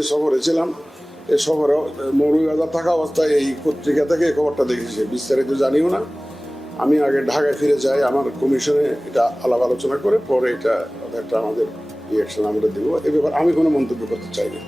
আমি সফরে ছিলাম। এই সফরে মৌলভীবাজার থাকা অবস্থায় এই পত্রিকা থেকে এই খবরটা দেখেছি। বিস্তারিত জানিও না। আমি আগে ঢাকায় ফিরে যাই, আমার কমিশনে এটা আলাপ আলোচনা করে পরে এটা একটা আমাদের রিয়াকশন আমরা দেবো। এ ব্যাপারে আমি কোনো মন্তব্য করতে চাই না।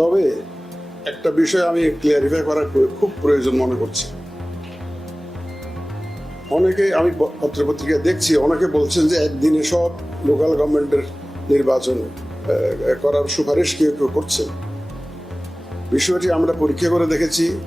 তবে একটা বিষয় আমি ক্লিয়ারিফাই করার খুব প্রয়োজন মনে করছি। অনেকে আমি পত্র পত্রিকায় দেখছি, অনেকে বলছেন যে একদিনে সব লোকাল গভর্নমেন্টের নির্বাচন করার সুপারিশ কেউ কেউ করছেন। বিষয়টি আমরা পরীক্ষা করে দেখেছি।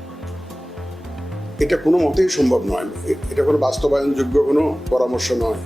এটা কোনো মতেই সম্ভব নয়। এটা কোনো বাস্তবায়নযোগ্য কোনো পরামর্শ নয়।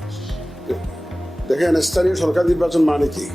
দেখেন স্থানীয় সরকার নির্বাচন মানে কি?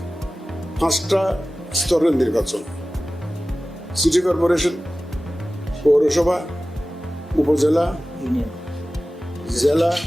পাঁচটা স্তরের নির্বাচন। সিটি কর্পোরেশন পৌরসভা উপজেলা জেলা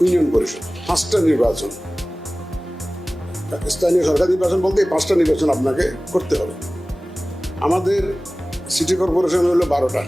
ইউনিয়ন পরিষদ। পাঁচটা নির্বাচন। স্থানীয় সরকার নির্বাচন বলতে পাঁচটা নির্বাচন আপনাকে করতে হবে। আমাদের সিটি কর্পোরেশন হলো বারোটা,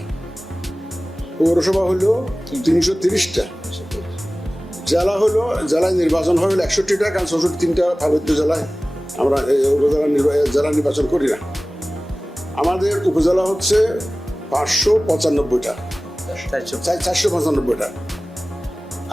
পৌরসভা হলো তিনশো তিরিশটা, জেলা হলো, জেলায় নির্বাচন হবে একষট্টিটা, কারণ চৌষট্টি তিনটা পার্বত্য জেলায় আমরা উপজেলা জেলা নির্বাচন করি না। আমাদের উপজেলা হচ্ছে পাঁচশো পঁচানব্বইটা চারশো পঁচানব্বইটা,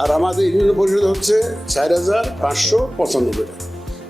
আর আমাদের ইউনিয়ন পরিষদ হচ্ছে চার হাজার পাঁচশো পঁচানব্বইটা।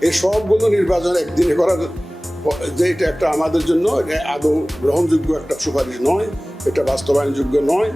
এই সবগুলো নির্বাচন একদিনে করার যে এটা একটা আমাদের জন্য আদৌ গ্রহণযোগ্য একটা সুপারিশ নয়, এটা বাস্তবায়নযোগ্য নয়।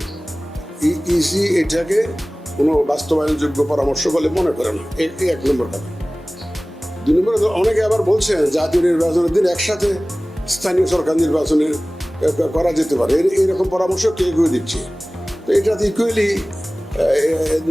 ইসি এটাকে কোনো বাস্তবায়নযোগ্য পরামর্শ বলে মনে করে না। এই এক নম্বর কথা। দুই নম্বর অনেকে আবার বলছেন জাতীয় নির্বাচনের দিন একসাথে স্থানীয় সরকার নির্বাচনের করা যেতে পারে। এইরকম পরামর্শ কে কেউ দিচ্ছে? তো এটা equally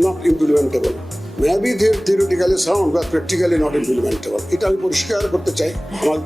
not implementable maybe theoretically sound বা প্র্যাকটিক্যালি নট ইমপ্লিমেন্টেবল এটা আমি পরিষ্কার করতে চাই। আমার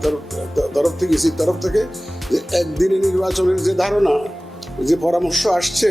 তরফ থেকে ইসির তরফ থেকে যে একদিনে নির্বাচনের যে ধারণা, যে পরামর্শ আসছে,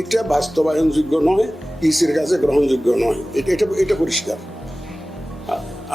এটা বাস্তবায়নযোগ্য নয় ইসির কাছে গ্রহণযোগ্য নয়। এটা এটা এটা পরিষ্কার।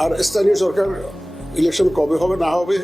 আর স্থানীয় সরকার ইলেকশন কবে হবে, না হবে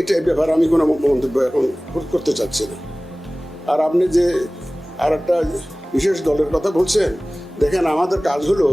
এটা ব্যাপারে আমি কোনো মন্তব্য এখন করতে চাচ্ছি না। আর আপনি যে আর একটা বিশেষ দলের কথা বলছেন, দেখেন আমাদের কাজ হলো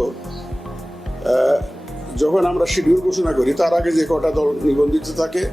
যখন আমরা শিডিউল ঘোষণা করি, তার আগে যে কটা দল নিবন্ধিত থাকে,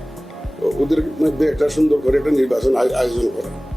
ওদের মধ্যে একটা সুন্দর করে একটা নির্বাচন আয়- আয়োজন করা।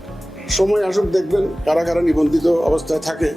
সময় আসুক, দেখবেন কারা কারা নিবন্ধিত অবস্থায় থাকে।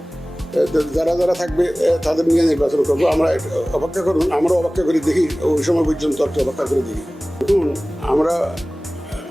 যারা যারা থাকবে তাদের নিয়ে নির্বাচন করব। আমরা অপেক্ষা করুন আমরা অপেক্ষা করি দেখি, ওই সময় পর্যন্ত একটু অপেক্ষা করে দেখি। দেখুন, আমরা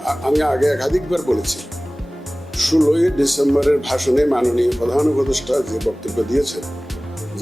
আমি আগে একাধিকবার বলেছি, ষোলোই ডিসেম্বরের ভাষণে মাননীয় প্রধান উপদেষ্টা যে বক্তব্য দিয়েছেন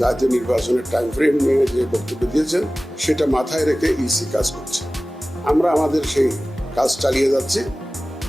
জাতীয় নির্বাচনের টাইম ফ্রেম নিয়ে যে বক্তব্য দিয়েছেন, সেটা মাথায় রেখে ইসি কাজ করছে। আমরা আমাদের সেই কাজ চালিয়ে যাচ্ছি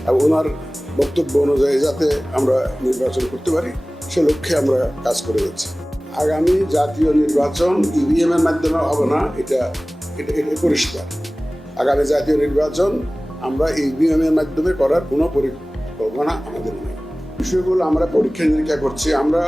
এবং ওনার বক্তব্য অনুযায়ী যাতে আমরা নির্বাচন করতে পারি, সে লক্ষ্যে আমরা কাজ করে যাচ্ছি। আগামী জাতীয় নির্বাচন ইভিএম এর মাধ্যমে হবে না, এটা এটা এটা পরিষ্কার। আগামী জাতীয় নির্বাচন আমরা ইভিএম এর মাধ্যমে করার কোনো পরিকল্পনা আমাদের নেই। বিষয়গুলো আমরা পরীক্ষা নিরীক্ষা করছি। আমরা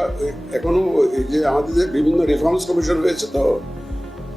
এখনও এই যে আমাদের যে বিভিন্ন রিফর্মস কমিশন হয়েছে তো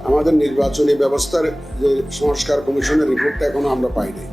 আমাদের নির্বাচনী ব্যবস্থার যে সংস্কার কমিশনের রিপোর্টটা এখনও আমরা পাইনি।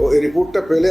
ও এই রিপোর্টটা পেলে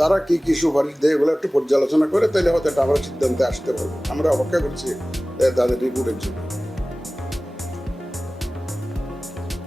তারা কি কি সুপারিশ দেয় এগুলো একটু পর্যালোচনা করে তাহলে হয়তো একটা আমরা সিদ্ধান্তে আসতে পারব। আমরা অপেক্ষা করছি তাদের রিপোর্টের জন্য।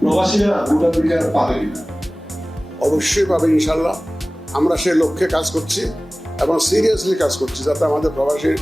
প্রবাসীরা অবশ্যই পাবে ইনশাল্লাহ। আমরা সেই লক্ষ্যে কাজ করছি। এবং সিরিয়াসলি কাজ করছি যাতে আমাদের প্রবাসী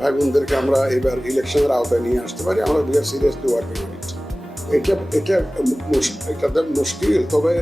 ভাই বোনদেরকে আমরা এবার ইলেকশনের আওতায় নিয়ে আসতে পারি। আমরা we are seriously working on it এটা এটা এটা মুশকিল। তবে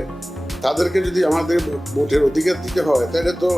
তাদেরকে যদি আমাদের ভোটের অধিকার দিতে হয় তাহলে তো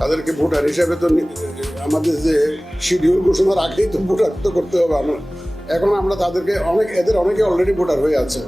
তাদেরকে ভোটার হিসাবে তো আমাদের যে শিডিউল ঘোষণার আগেই তো ভোটার তো করতে হবে আমরা। এখন আমরা তাদেরকে অনেক এদের অনেকে অলরেডি ভোটার হয়ে আছে।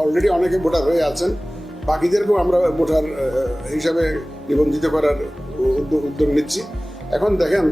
অলরেডি অনেকে ভোটার হয়ে আছেন। বাকিদেরকেও আমরা ভোটার হিসাবে নিবন্ধিত করার উদ্যোগ নিচ্ছি। এখন দেখেন,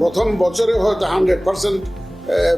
প্রথম বছরে হয়তো হান্ড্রেড পার্সেন্ট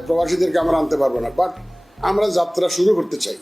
প্রবাসীদেরকে আমরা আনতে পারব না। বাট আমরা যাত্রা শুরু করতে চাই।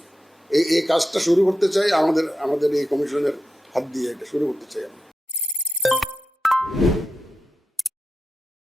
এই এই কাজটা শুরু করতে চাই, আমাদের আমাদের এই কমিশনের হাত দিয়ে এটা শুরু করতে চাই আমরা।